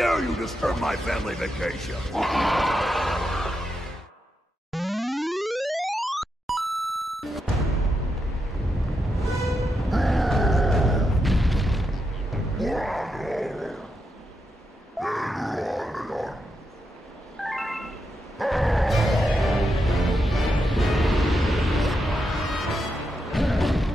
dare you disturb my family vacation?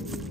you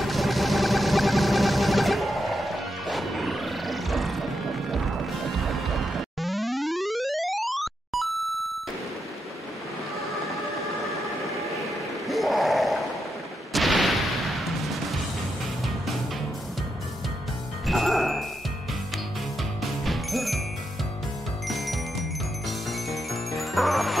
Ha ha ha!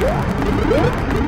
Woo!